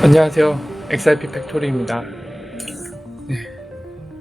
안녕하세요. XRP 팩토리입니다. 네,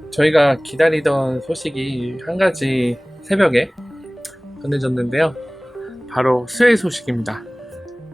저희가 기다리던 소식이 한 가지 새벽에 전해졌는데요. 바로 스웰 소식입니다.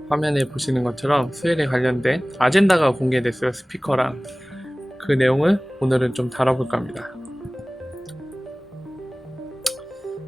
화면에 보시는 것처럼 스웰에 관련된 아젠다가 공개됐어요. 스피커랑 그 내용을 오늘은 좀 다뤄볼까 합니다.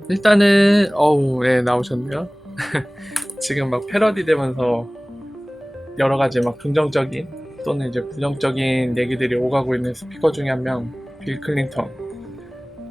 일단은 어우 네 나오셨네요. 지금 막 패러디 되면서 여러 가지 막 긍정적인 또는 이제 부정적인 얘기들이 오가고 있는 스피커 중에 한 명, 빌 클린턴.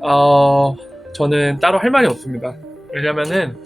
어, 저는 따로 할 말이 없습니다. 왜냐면은,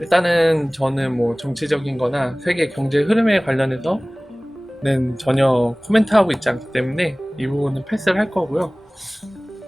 일단은 저는 뭐 정치적인 거나 세계 경제 흐름에 관련해서는 전혀 코멘트하고 있지 않기 때문에 이 부분은 패스를 할 거고요.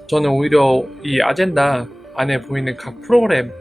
저는 오히려 이 아젠다 안에 보이는 각 프로그램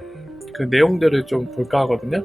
그 내용들을 좀 볼까 하거든요.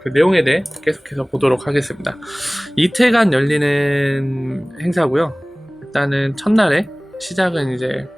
그 내용에 대해 계속해서 보도록 하겠습니다. 이틀간 열리는 행사고요. 일단은 첫날에 시작은 이제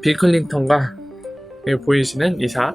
빌 클린턴과 여기 보이시는 이사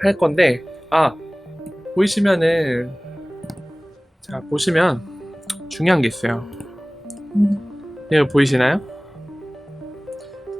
할 건데 아 보이시면은 자 보시면 중요한 게 있어요. 이거 보이시나요?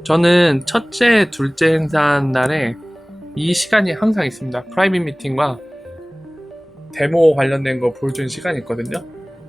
저는 첫째, 둘째 행사 날에 이 시간이 항상 있습니다. 프라이빗 미팅과 데모 관련된 거 보여주는 시간이 있거든요.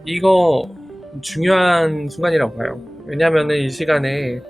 이거 중요한 순간이라고 봐요. 왜냐면은 이 시간에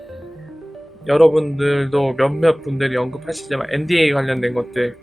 여러분들도 몇몇 분들이 언급하시지만 NDA 관련된 것들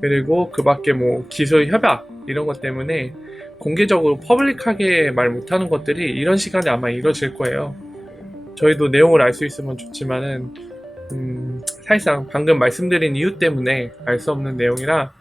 그리고 그 밖에 뭐 기술 협약 이런 것 때문에 공개적으로 퍼블릭하게 말 못하는 것들이 이런 시간에 아마 이루어질 거예요. 저희도 내용을 알 수 있으면 좋지만은 음, 사실상 방금 말씀드린 이유 때문에 알 수 없는 내용이라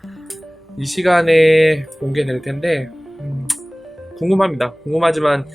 이 시간에 공개될 텐데 음, 궁금합니다. 궁금하지만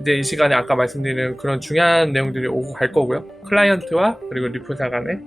이제 이 시간에 아까 말씀드린 그런 중요한 내용들이 오고 갈 거고요. 클라이언트와 그리고 리플사 간의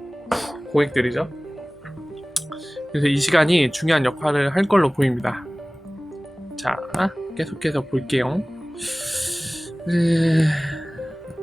고객들이죠. 그래서 이 시간이 중요한 역할을 할 걸로 보입니다. 자, 계속해서 볼게요. 음,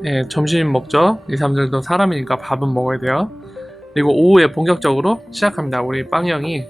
네, 점심 먹죠. 이 사람들도 사람이니까 밥은 먹어야 돼요. 그리고 오후에 본격적으로 시작합니다. 우리 빵이 형이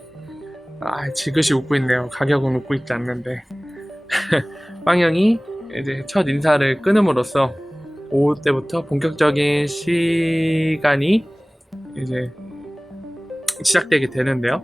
아, 지그시 웃고 있네요. 가격은 웃고 있지 않는데. 빵이 형이 이제 첫 인사를 끊음으로써 오후 때부터 본격적인 시간이 이제 시작되게 되는데요.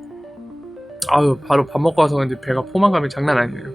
아유, 바로 밥 먹고 와서 그런지 배가 포만감이 장난 아니에요.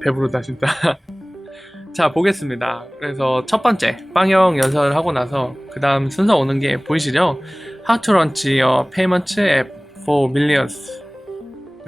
배부르다, 진짜. 자, 보겠습니다. 그래서 첫 번째, 빵형 연설을 하고 나서, 그 다음 순서 오는 게 보이시죠? How to launch your payment app for millions.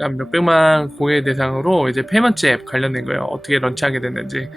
그러니까 몇백만 고객 대상으로 이제 페이먼트 앱 관련된 거예요. 어떻게 런치하게 됐는지.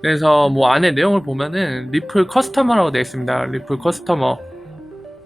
그래서 뭐 안에 내용을 보면은 리플 커스터머라고 되어 있습니다. 리플 커스터머.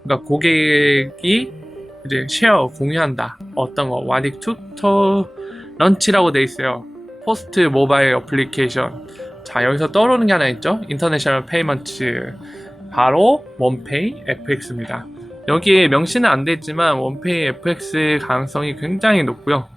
그러니까 고객이 이제 쉐어 공유한다. 어떤 거 와딕 투터 런치라고 되어 있어요. 포스트 모바일 어플리케이션. 자 여기서 떠오르는 게 하나 있죠. 인터내셔널 페이먼트. 바로 원페이 FX입니다. 여기에 명시는 안돼 있지만 원페이 FX 가능성이 굉장히 높고요.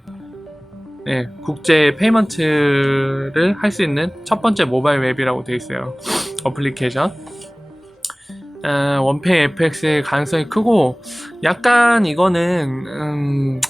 네, 국제 페이먼트를 할 수 있는 첫 번째 모바일 웹이라고 되어 있어요. 어플리케이션. 어, 원페이 FX 가능성이 크고 약간 이거는 음,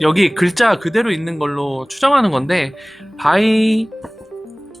여기 글자 그대로 있는 걸로 추정하는 건데 바이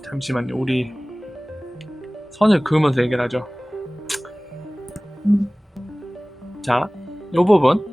잠시만요 우리 선을 그으면서 얘기를 하죠 자, 요 부분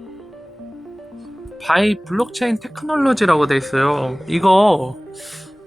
바이 블록체인 테크놀로지라고 돼 있어요. 이거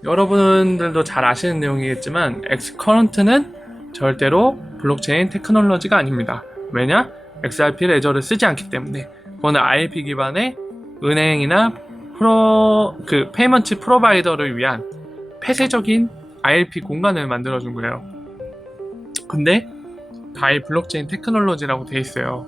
여러분들도 잘 아시는 내용이겠지만 엑스커런트는 절대로 블록체인 테크놀로지가 아닙니다. 왜냐? XRP 레저를 쓰지 않기 때문에 그거는 IRP 기반의 은행이나 프로 그 페이먼트 프로바이더를 위한 폐쇄적인 IRP 공간을 만들어 준 거예요. 근데 바이 블록체인 테크놀로지라고 돼 있어요.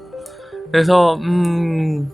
그래서 음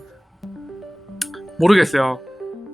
모르겠어요.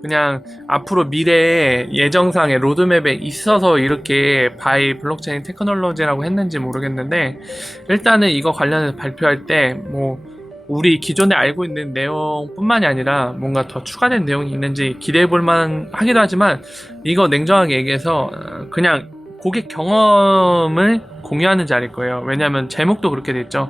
그냥 앞으로 미래의 예정상의 로드맵에 있어서 이렇게 바이 블록체인 테크놀로지라고 했는지 모르겠는데 일단은 이거 관련해서 발표할 때 뭐 우리 기존에 알고 있는 내용뿐만이 아니라 뭔가 더 추가된 내용이 있는지 기대해 볼 만 하기도 하지만 이거 냉정하게 얘기해서 어, 그냥 고객 경험을 공유하는 자리일 거예요. 왜냐하면 제목도 그렇게 돼 있죠.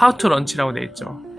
How to Launch라고 돼 있죠.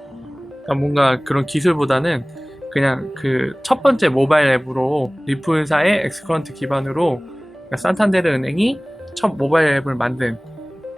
그러니까 뭔가 그런 기술보다는 그냥 그 첫 번째 모바일 앱으로 리플사의 엑스커런트 기반으로 그러니까 산탄데르 은행이 첫 모바일 앱을 만든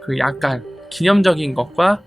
그 약간 기념적인 것과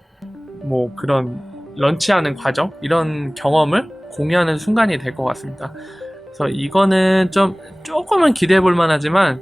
뭐 그런 런치하는 과정 이런 경험을 공유하는 순간이 될 것 같습니다. 그래서 이거는 좀 조금은 기대해 볼 만하지만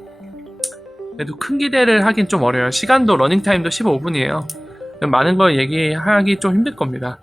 그래도 큰 기대를 하긴 좀 어려요. 시간도 러닝 타임도 15분이에요. 많은 걸 얘기하기 좀 힘들 겁니다.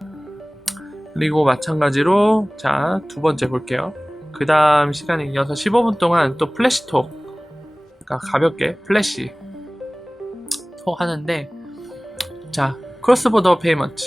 그리고 마찬가지로 자 두 번째 볼게요. 그 다음 시간에 이어서 15분 동안 또 플래시톡 그러니까 가볍게 플래시 톡 하는데 자 크로스보더 페이먼트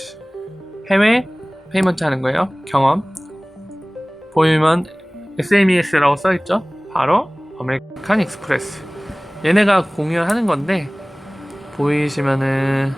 해외 페이먼트 하는 거예요. 경험 보이면 SMES라고 써있죠. 바로 아메리칸 익스프레스 얘네가 공유하는 건데 보이시면은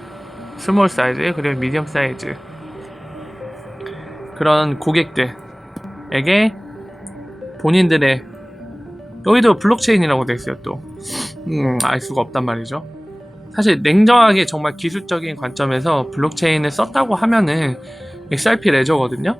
스몰 사이즈 그리고 미디엄 사이즈 그런 고객들에게 본인들의 여기도 블록체인이라고 돼 있어요 또. 음, 알 수가 없단 말이죠. 사실 냉정하게 정말 기술적인 관점에서 블록체인을 썼다고 하면은 XRP 레저거든요.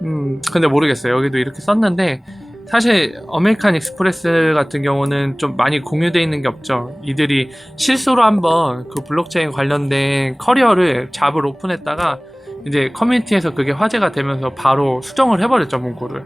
음 근데 모르겠어요. 여기도 이렇게 썼는데 사실 어메리칸 익스프레스 같은 경우는 좀 많이 공유되어 있는 게 없죠. 이들이 실수로 한번 그 블록체인 관련된 커리어를 잡을 오픈했다가 이제 커뮤니티에서 그게 화제가 되면서 바로 수정을 해버렸죠, 문구를.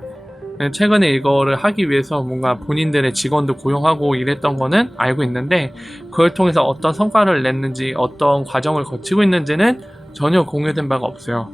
최근에 이거를 하기 위해서 뭔가 본인들의 직원도 고용하고 이랬던 거는 알고 있는데 그걸 통해서 어떤 성과를 냈는지 어떤 과정을 거치고 있는지는 전혀 공유된 바가 없어요.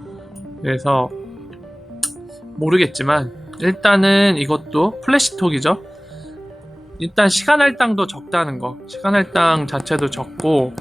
그래서 모르겠지만 일단은 이것도 플래시톡이죠. 일단 시간 할당도 적다는 거. 시간 할당 자체도 적고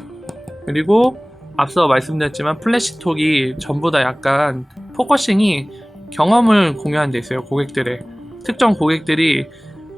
그리고 앞서 말씀드렸지만 플래시톡이 전부 다 약간 포커싱이 경험을 공유한 데 있어요. 고객들의 특정 고객들이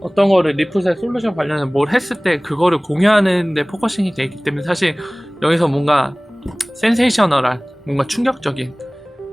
어떤 거를 리프셋 솔루션 관련해서 뭘 했을 때 그거를 공유하는 데 포커싱이 돼 있기 때문에 사실 여기서 뭔가 센세이셔널한 뭔가 충격적인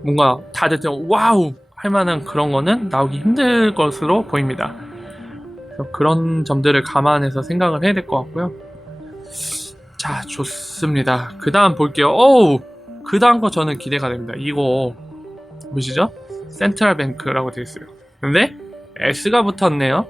뭔가 다들 좀 와우 할 만한 그런 거는 나오기 힘들 것으로 보입니다. 그런 점들을 감안해서 생각을 해야 될 것 같고요. 자, 좋습니다. 그 다음 볼게요. 어우! 그 다음 거 저는 기대가 됩니다. 이거, 보시죠? 센트럴 뱅크라고 되어 있어요. 근데, S가 붙었네요.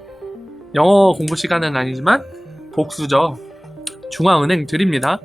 영어 공부 시간은 아니지만, 복수죠. 중앙은행들입니다.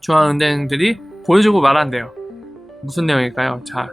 중앙은행들이 보여주고 말한대요. 무슨 내용일까요? 자,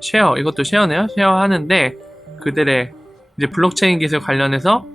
쉐어 이것도 쉐어네요. 쉐어 하는데 그들의 이제 블록체인 기술 관련해서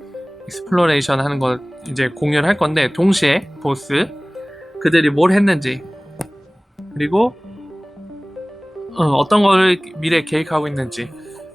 익스플로레이션 하는 거 이제 공유를 할 건데 동시에 보스 그들이 뭘 했는지 그리고 어, 떤 거를 미래에 계획하고 있는지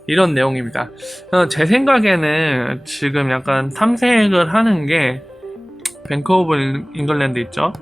이런 내용입니다. 어, 제 생각에는 지금 약간 탐색을 하는 게 뱅크 오브 잉글랜드 있죠?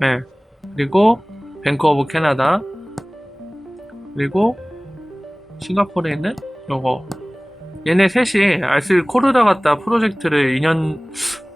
네. 그리고 뱅크 오브 캐나다 그리고 싱가포르에 있는 요거 얘네 셋이 알쓸 코르다 같다 프로젝트를 2년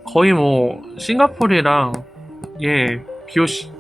거의 뭐 싱가포르랑 예 비오시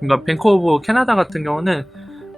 그러니까 오브 캐나다 같은 경우는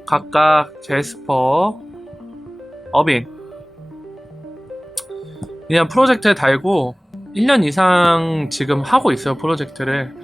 각각 제스퍼 어빈. 그냥 프로젝트에 달고 1년 이상 지금 하고 있어요 프로젝트를.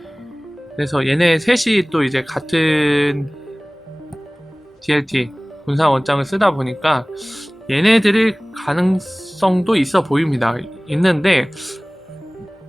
그래서 얘네 셋이 또 이제 같은 DLT 군사 원장을 쓰다 보니까 얘네들이 가능성도 있어 보입니다. 있는데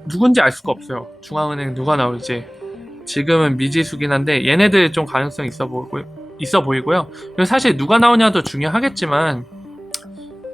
누군지 알 수가 없어요. 중앙은행 누가 나올지. 지금은 미지수긴 한데 얘네들 좀 가능성 있어 보이고 있어 보이고요. 사실 누가 나오냐도 중요하겠지만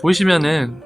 보시면은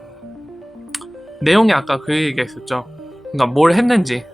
내용이 아까 그 얘기했었죠. 그러니까 뭘 했는지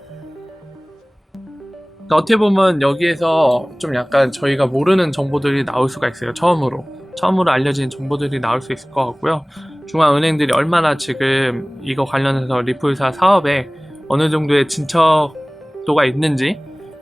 그러니까 어떻게 보면 여기에서 좀 약간 저희가 모르는 정보들이 나올 수가 있어요. 처음으로. 처음으로 알려진 정보들이 나올 수 있을 것 같고요. 중앙은행들이 얼마나 지금 이거 관련해서 리플사 사업에 어느 정도의 진척도가 있는지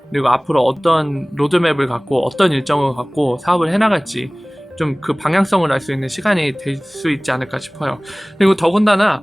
그리고 앞으로 어떤 로드맵을 갖고 어떤 일정을 갖고 사업을 해나갈지 좀 그 방향성을 알 수 있는 시간이 될 수 있지 않을까 싶어요. 그리고 더군다나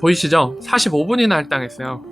보이시죠? 45분이나 할당했어요.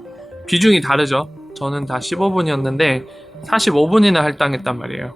비중이 다르죠. 저는 다 15분이었는데 45분이나 할당했단 말이에요.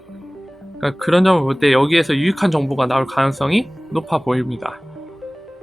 그러니까 그런 점을 볼 때 여기에서 유익한 정보가 나올 가능성이 높아 보입니다.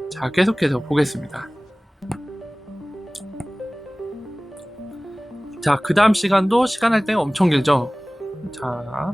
자, 계속해서 보겠습니다. 자, 그 다음 시간도 시간 할당이 엄청 길죠? 자.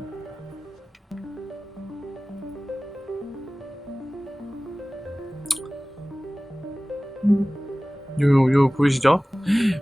요, 요, 보이시죠?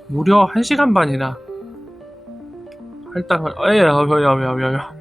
무려 1시간 반이나 할당을, 에이, 야, 야, 야, 야, 야.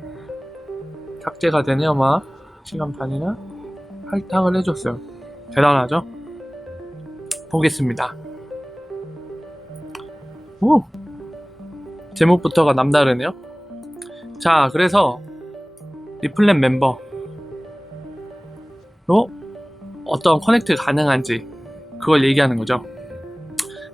삭제가 되네요, 아마. 시간 반이나 할당을 해줬어요. 대단하죠? 보겠습니다. 오! 제목부터가 남다르네요. 자, 그래서 리플랜 멤버로 어떤 커넥트 가능한지 그걸 얘기하는 거죠.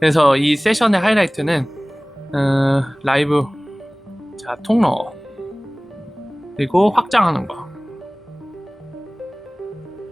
그래서 이 세션의 하이라이트는 어, 라이브 자 통로 그리고 확장하는 거.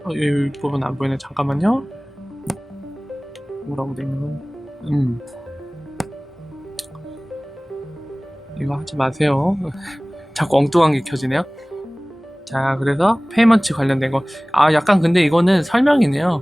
어, 이 부분 안 보이네. 잠깐만요. 뭐라고 돼 있는 건? 음. 이거 하지 마세요. 자꾸 엉뚱한 게 켜지네요. 자, 그래서 페이먼트 관련된 거. 아, 약간 근데 이거는 설명이네요.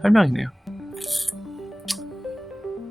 설명이네요.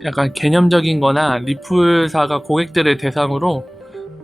약간 개념적인 거나 리플사가 고객들을 대상으로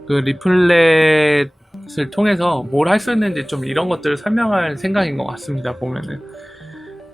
그 리플렛 을 통해서 뭘 할 수 있는지 좀 이런 것들을 설명할 생각인 것 같습니다. 보면은.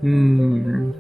음,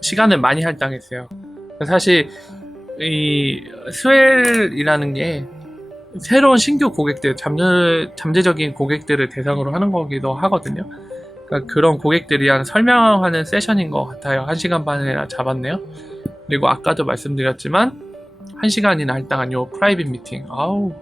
시간을 많이 할당했어요. 사실 이 스웰이라는 게 새로운 신규 고객들, 잠재, 잠재적인 고객들을 대상으로 하는 거기도 하거든요. 그러니까 그런 고객들이랑 설명하는 세션인 것 같아요. 1시간 반이나 잡았네요. 그리고 아까도 말씀드렸지만 1시간이나 할당한 요 프라이빗 미팅. 아우.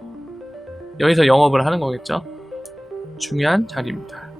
여기서 영업을 하는 거겠죠. 중요한 자리입니다.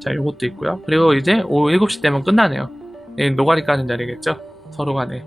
자, 요것도 있고요. 그리고 이제 오후 7시 되면 끝나네요. 예, 노가리 까는 자리겠죠. 서로 간에.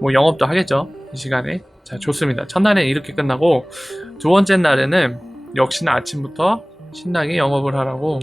뭐 영업도 하겠죠. 이 시간에. 자, 좋습니다. 첫날에 이렇게 끝나고 두 번째 날에는 역시나 아침부터 신나게 영업을 하라고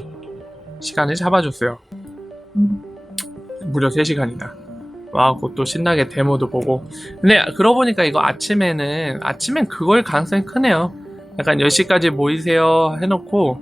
시간을 잡아줬어요. 무려 3시간이나. 와, 그것도 신나게 데모도 보고. 근데 그러고 보니까 이거 아침에는, 아침엔 그걸 가능성이 크네요. 약간 10시까지 모이세요 해놓고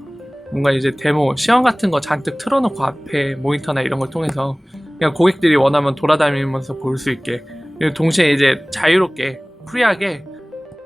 뭔가 이제 데모, 시험 같은 거 잔뜩 틀어놓고 앞에 모니터나 이런 걸 통해서 그냥 고객들이 원하면 돌아다니면서 볼 수 있게 그리고 동시에 이제 자유롭게 프리하게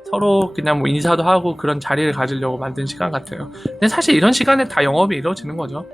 서로 그냥 뭐 인사도 하고 그런 자리를 가지려고 만든 시간 같아요. 근데 사실 이런 시간에 다 영업이 이루어지는 거죠.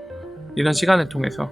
이런 시간을 통해서.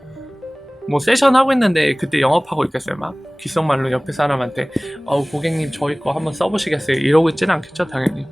뭐 세션 하고 있는데 그때 영업하고 있겠어요 막 귓속말로 옆에 사람한테 어우 고객님 저희 거 한번 써보시겠어요 이러고 있지는 않겠죠 당연히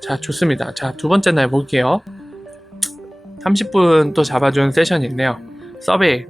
자 좋습니다. 자 두 번째 날 볼게요. 30분 또 잡아준 세션이 있네요. 서베이.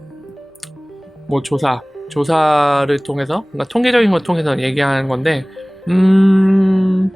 뭐 조사. 조사를 통해서 뭔가 통계적인 걸 통해서 얘기하는 건데 음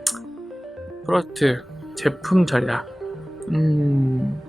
프로젝트 제품 전략. 음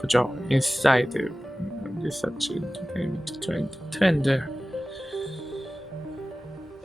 그죠. 인사이드 리서치 트렌드 트렌드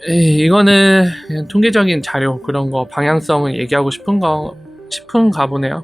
에이, 이거는 그냥 통계적인 자료 그런 거 방향성을 얘기하고 싶은 거 싶은가 보네요.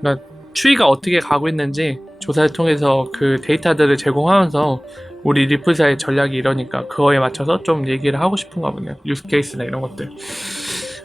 그러니까 추이가 어떻게 가고 있는지 조사를 통해서 그 데이터들을 제공하면서 우리 리플사의 전략이 이러니까 그거에 맞춰서 좀 얘기를 하고 싶은가 보네요. 유스 케이스나 이런 것들.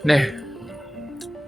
네.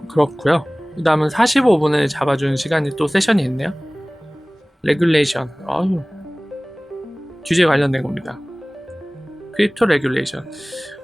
그렇고요. 그 다음은 45분을 잡아주는 시간이 또 세션이 있네요. 레귤레이션. 아유. 규제 관련된 겁니다. 크립토 레귤레이션.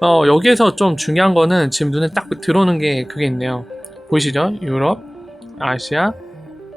어, 여기에서 좀 중요한 거는 지금 눈에 딱 들어오는 게 그게 있네요. 보이시죠? 유럽, 아시아,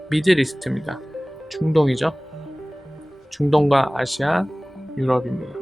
미드리스트입니다. 중동이죠. 중동과 아시아, 유럽입니다.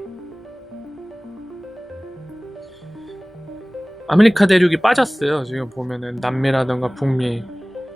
아메리카 대륙이 빠졌어요. 지금 보면은 남미라던가 북미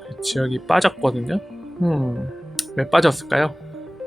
그 지역이 빠졌거든요. 음, 왜 빠졌을까요?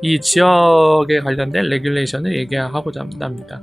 이 지역에 관련된 레귤레이션을 얘기하고자 합니다.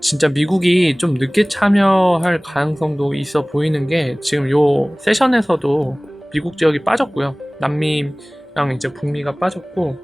진짜 미국이 좀 늦게 참여할 가능성도 있어 보이는 게 지금 요 세션에서도 미국 지역이 빠졌고요. 남미랑 이제 북미가 빠졌고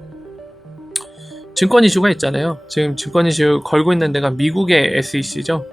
증권 이슈가 있잖아요. 지금 증권 이슈 걸고 있는 데가 미국의 SEC죠.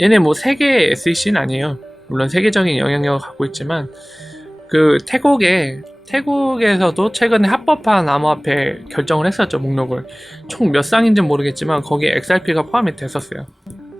얘네 뭐 세계 SEC는 아니에요. 물론 세계적인 영향력을 갖고 있지만 그 태국에 태국에서도 최근에 합법화한 암호화폐 결정을 했었죠 목록을. 총 몇 쌍인지는 모르겠지만 거기에 XRP가 포함이 됐었어요.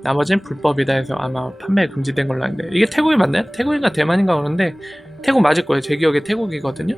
나머지는 불법이다 해서 아마 판매 금지된 걸로 아는데. 이게 태국이 맞나요? 태국인가 대만인가 그런데 태국 맞을 거예요. 제 기억에 태국이거든요.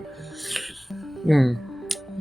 음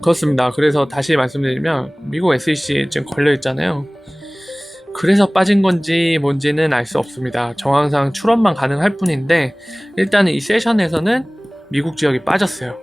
그렇습니다. 그래서 다시 말씀드리면 미국 SEC 지금 걸려 있잖아요. 그래서 빠진 건지 뭔지는 알 수 없습니다. 정황상 출원만 가능할 뿐인데 일단은 이 세션에서는 미국 지역이 빠졌어요.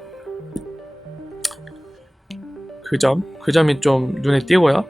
그 점, 그 점이 좀 눈에 띄고요.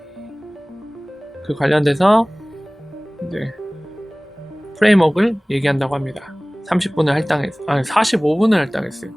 그 관련돼서 이제 프레임워크를 얘기한다고 합니다. 30분을 할당했, 아니 45분을 할당했어요.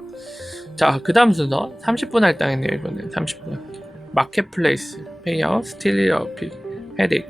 자, 그 다음 순서 30분 할당했네요, 이번엔 30분. 마켓플레이스, 페이아웃, 스틸 어픽, 헤딕.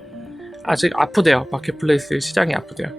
아직 아프대요. 마켓플레이스 시장이 아프대요.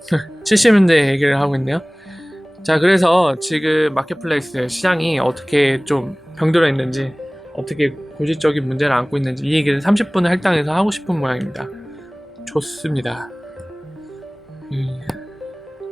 70년대 얘기를 하고 있네요. 자, 그래서 지금 마켓플레이스 시장이 어떻게 좀 병들어 있는지, 어떻게 고질적인 문제를 안고 있는지 이 얘기를 30분을 할당해서 하고 싶은 모양입니다. 좋습니다. 음,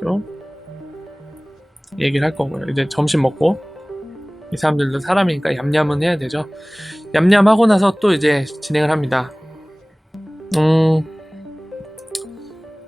좀 얘기를 할 거고요. 이제 점심 먹고 이 사람들도 사람이니까 얌얌은 해야 되죠. 얌얌하고 나서 또 이제 진행을 합니다. 음,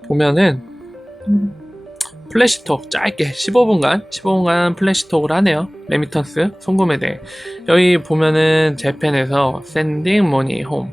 보면은 플래시톡 짧게 15분간 15분간 플래시톡을 하네요. 레미턴스 송금에 대해 여기 보면은 재팬에서 sending money home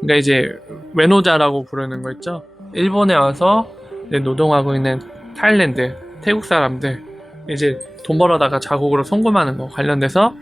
그러니까 이제 외노자라고 부르는 거 있죠. 일본에 와서 노동하고 있는 타일랜드 태국 사람들 이제 돈 벌어다가 자국으로 송금하는 거 관련돼서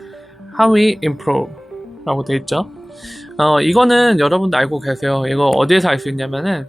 we improve라고 돼 있죠. 어 이거는 여러분도 알고 계세요. 이거 어디에서 알 수 있냐면은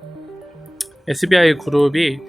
SBI 그룹이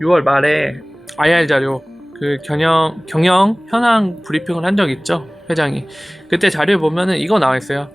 6월 말에 IR 자료 그 경영 경영 현황 브리핑을 한 적 있죠 회장이. 그때 자료 보면은 이거 나와 있어요.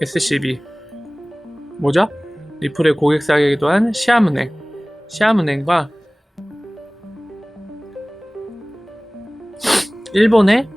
SCB 뭐죠? 리플의 고객 사기도 한 시아은행. 시아은행과 일본의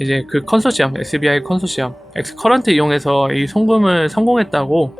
이제 그 컨소시엄 SBI 컨소시엄 엑스커런트 이용해서 이 송금을 성공했다고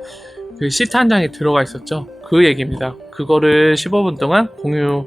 그 시트 한 장에 들어가 있었죠. 그 얘기입니다 그거를 15분 동안 공유해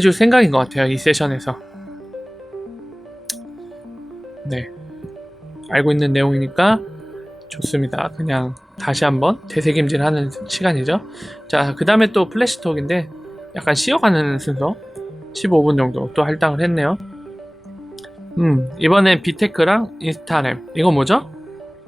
줄 생각인 것 같아요 이 세션에서. 네. 알고 있는 내용이니까 좋습니다. 그냥 다시 한번 되새김질 하는 시간이죠. 자 그 다음에 또 플래시톡인데 약간 쉬어가는 순서. 15분 정도 또 할당을 했네요. 음 이번엔 비테크랑 인스타램. 이거 뭐죠?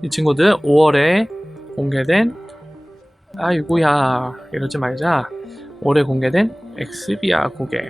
이 친구들 5월에 공개된 아이고야 이러지 말자. 올해 공개된 엑스비아 고객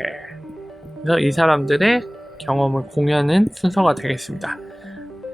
그래서 이 사람들의 경험을 공유하는 순서가 되겠습니다.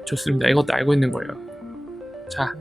좋습니다. 이것도 알고 있는 거예요. 자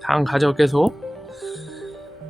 다음 가죠 계속.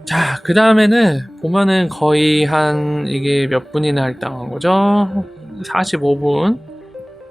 자 그 다음에는 보면은 거의 한 이게 몇 분이나 할당한 거죠? 45분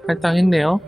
할당했네요.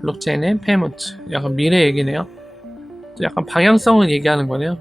블록체인의 페이먼트. 약간 미래 얘기네요. 약간 방향성을 얘기하는 거네요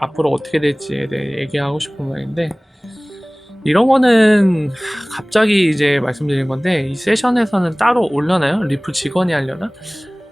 앞으로 어떻게 될지에 대해 얘기하고 싶은 말인데 이런 거는 갑자기 이제 말씀드린 건데 이 세션에서는 따로 올려나요? 리플 직원이 하려나?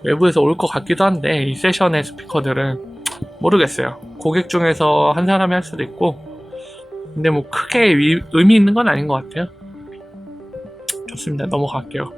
외부에서 올 것 같기도 한데 이 세션의 스피커들은 모르겠어요. 고객 중에서 한 사람이 할 수도 있고 근데 뭐 크게 위- 의미 있는 건 아닌 것 같아요. 좋습니다. 넘어갈게요.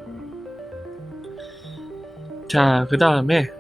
자, 그 다음에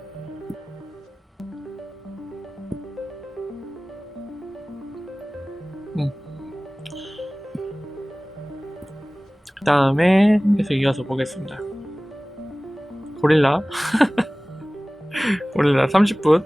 다음에 계속 이어서 보겠습니다. 고릴라. 고릴라 30분.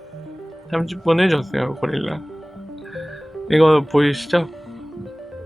30분을 줬어요, 고릴라. 이거 보이시죠?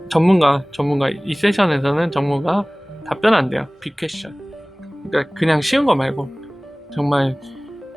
전문가, 전문가. 이 세션에서는 전문가 답변 안 돼요. 빅퀘션. 그러니까 그냥 쉬운 거 말고 정말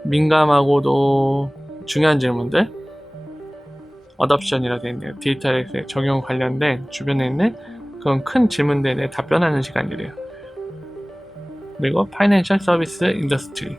민감하고도 중요한 질문들. 어답션이라 되어 있네요. 데이터베이스에 적용 관련된 주변에 있는 그런 큰 질문들에 대해 답변하는 시간이래요. 그리고 파이낸셜 서비스 인더스트리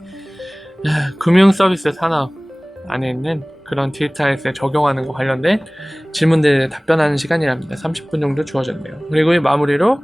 금융 서비스 산업 안에 있는 그런 데이터에서 적용하는 거 관련된 질문들에 답변하는 시간이랍니다. 30분 정도 주어졌네요. 그리고 이 마무리로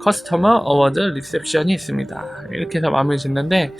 커스터머 어워드 리셉션이 있습니다. 이렇게 해서 마무리 짓는데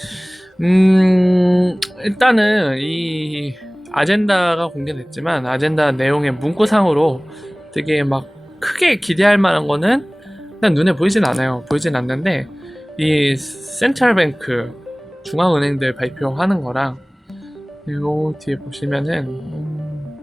음 일단은 이 아젠다가 공개됐지만 아젠다 내용의 문구상으로 되게 막 크게 기대할 만한 거는 그냥 눈에 보이진 않아요. 보이진 않는데 이 센트럴뱅크 중앙은행들 발표하는 거랑 요 뒤에 보시면은 음,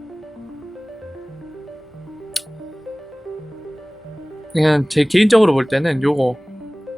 그냥 제 개인적으로 볼 때는 요거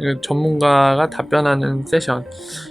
이거 전문가가 답변하는 세션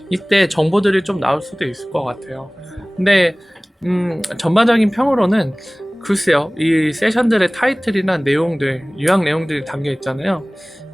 이때 정보들이 좀 나올 수도 있을 것 같아요. 근데 음, 전반적인 평으로는 글쎄요, 이 세션들의 타이틀이나 내용들, 유학 내용들이 담겨 있잖아요.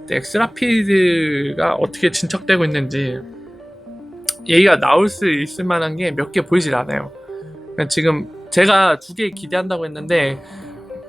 엑스라피드가 어떻게 진척되고 있는지 얘기가 나올 수 있을 만한 게 몇 개 보이질 않아요. 그러니까 지금 제가 두 개 기대한다고 했는데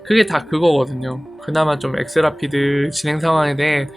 그게 다 그거거든요. 그나마 좀 엑스라피드 진행 상황에 대해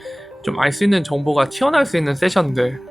좀 알 수 있는 정보가 튀어나올 수 있는 세션들.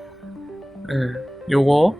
예, 요거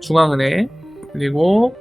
중앙은행 그리고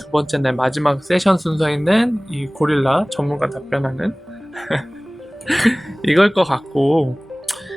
두 번째 날 마지막 세션 순서에 있는 이 고릴라 전문가 답변하는 이걸 것 같고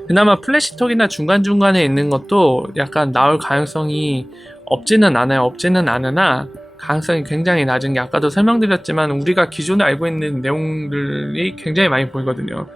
그나마 플래시톡이나 중간중간에 있는 것도 약간 나올 가능성이 없지는 않아요. 없지는 않으나 가능성이 굉장히 낮은 게 아까도 설명드렸지만 우리가 기존에 알고 있는 내용들이 굉장히 많이 보이거든요.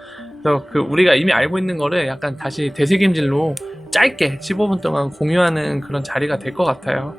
그래서 그 우리가 이미 알고 있는 거를 약간 다시 되새김질로 짧게 15분 동안 공유하는 그런 자리가 될 것 같아요.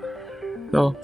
그래서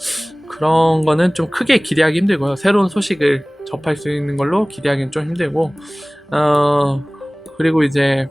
그런 거는 좀 크게 기대하기 힘들고요. 새로운 소식을 접할 수 있는 걸로 기대하기는 좀 힘들고, 어, 그리고 이제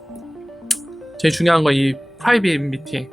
제일 중요한 거 이 프라이빗 미팅,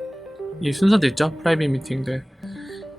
이 순서도 있죠. 프라이빗 미팅들.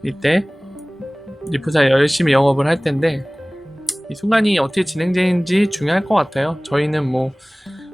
이때 리프사 열심히 영업을 할 텐데, 이 순간이 어떻게 진행되는지 중요할 것 같아요. 저희는 뭐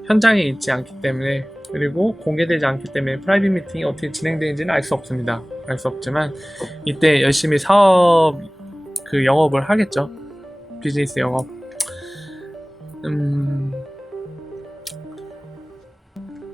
현장에 있지 않기 때문에 그리고 공개되지 않기 때문에 프라이빗 미팅이 어떻게 진행되는지는 알 수 없습니다. 알 수 없지만 이때 열심히 사업 그 영업을 하겠죠. 비즈니스 영업. 음,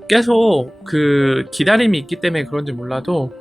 계속 그 기다림이 있기 때문에 그런지 몰라도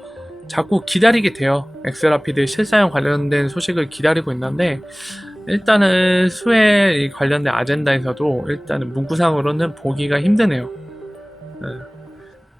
자꾸 기다리게 돼요. 엑스라피드 실사용 관련된 소식을 기다리고 있는데 일단은 수혜 관련된 아젠다에서도 일단은 문구상으로는 보기가 힘드네요. 네.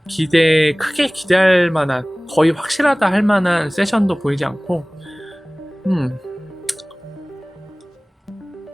기대 크게 기대할 만한 거의 확실하다 할 만한 세션도 보이지 않고 음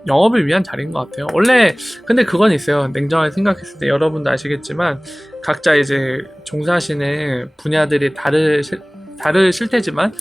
영업을 위한 자리인 것 같아요. 원래 근데 그건 있어요. 냉정하게 생각했을 때 여러분도 아시겠지만 각자 이제 종사하시는 분야들이 다르실 다르실 테지만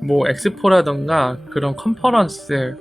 뭐 엑스포라던가 그런 컨퍼런스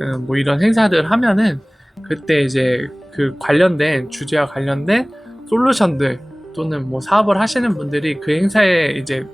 음, 뭐 이런 행사들 하면은 그때 이제 그 관련된 주제와 관련된 솔루션들 또는 뭐 사업을 하시는 분들이 그 행사에 이제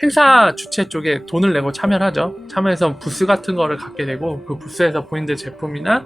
행사 주최 쪽에 돈을 내고 참여를 하죠. 참여해서 부스 같은 거를 갖게 되고 그 부스에서 본인들 제품이나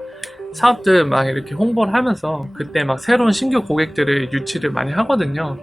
사업들 막 이렇게 홍보를 하면서 그때 막 새로운 신규 고객들을 유치를 많이 하거든요.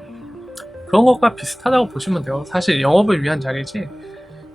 그런 것과 비슷하다고 보시면 돼요. 사실 영업을 위한 자리지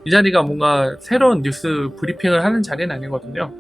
이 자리가 뭔가 새로운 뉴스 브리핑을 하는 자리는 아니거든요.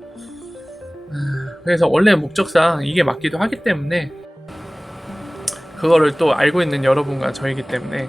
그래서 원래 목적상 이게 맞기도 하기 때문에 그거를 또 알고 있는 여러분과 저이기 때문에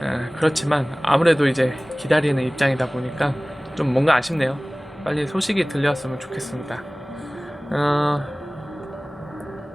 아, 그렇지만 아무래도 이제 기다리는 입장이다 보니까 좀 뭔가 아쉽네요. 빨리 소식이 들려왔으면 좋겠습니다. 어,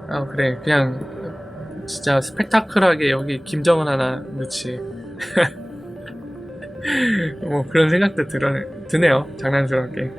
아 그래 그냥 진짜 스펙타클하게 여기 김정은 하나 넣지. 뭐 그런 생각도 들어, 드네요. 장난스럽게.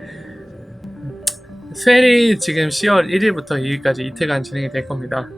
스웰이 지금 10월 1일부터 2일까지 이틀간 진행이 될 겁니다.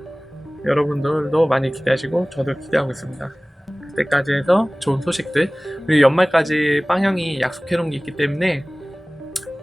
여러분들도 많이 기대하시고 저도 기대하고 있습니다. 그때까지 해서 좋은 소식들 그리고 연말까지 빵형이 약속해놓은 게 있기 때문에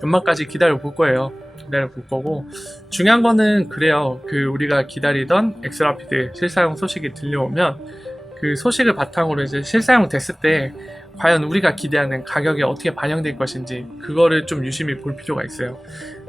연말까지 기다려 볼 거예요. 기다려 볼 거고 중요한 거는 그래요. 그 우리가 기다리던 엑스라피드 실사용 소식이 들려오면 그 소식을 바탕으로 이제 실사용 됐을 때 과연 우리가 기대하는 가격이 어떻게 반영될 것인지 그거를 좀 유심히 볼 필요가 있어요.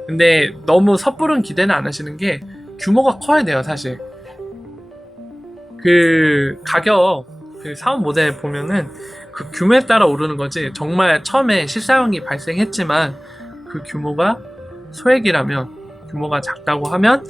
근데 너무 섣부른 기대는 안 하시는 게 규모가 커야 돼요, 사실. 그 가격 그 사업 모델 보면은 그 규모에 따라 오르는 거지 정말 처음에 실사용이 발생했지만 그 규모가 소액이라면 규모가 작다고 하면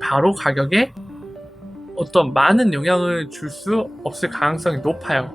바로 가격에 어떤 많은 영향을 줄 수 없을 가능성이 높아요.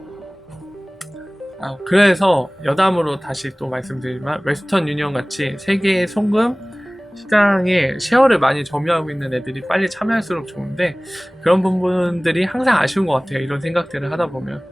아, 그래서 여담으로 다시 또 말씀드리지만 웨스턴 유니언 같이 세계의 송금 시장에 쉐어를 많이 점유하고 있는 애들이 빨리 참여할수록 좋은데 그런 부분들이 항상 아쉬운 것 같아요. 이런 생각들을 하다 보면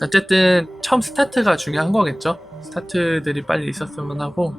어쨌든 처음 스타트가 중요한 거겠죠. 스타트들이 빨리 있었으면 하고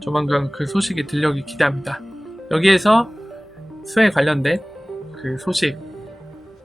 조만간 그 소식이 들려오기 기대합니다. 여기에서 수에 관련된 그 소식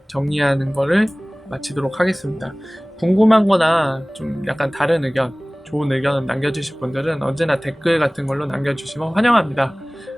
정리하는 거를 마치도록 하겠습니다. 궁금한 거나 좀 약간 다른 의견 좋은 의견 남겨주실 분들은 언제나 댓글 같은 걸로 남겨주시면 환영합니다.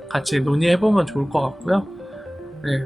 같이 논의해보면 좋을 것 같고요. 네.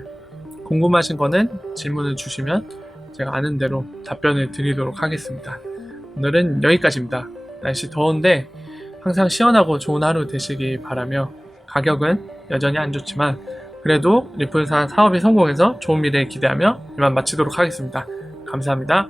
궁금하신 거는 질문을 주시면 제가 아는 대로 답변을 드리도록 하겠습니다. 오늘은 여기까지입니다. 날씨 더운데 항상 시원하고 좋은 하루 되시기 바라며 가격은 여전히 안 좋지만 그래도 리플사 사업이 성공해서 좋은 미래 기대하며 이만 마치도록 하겠습니다. 감사합니다.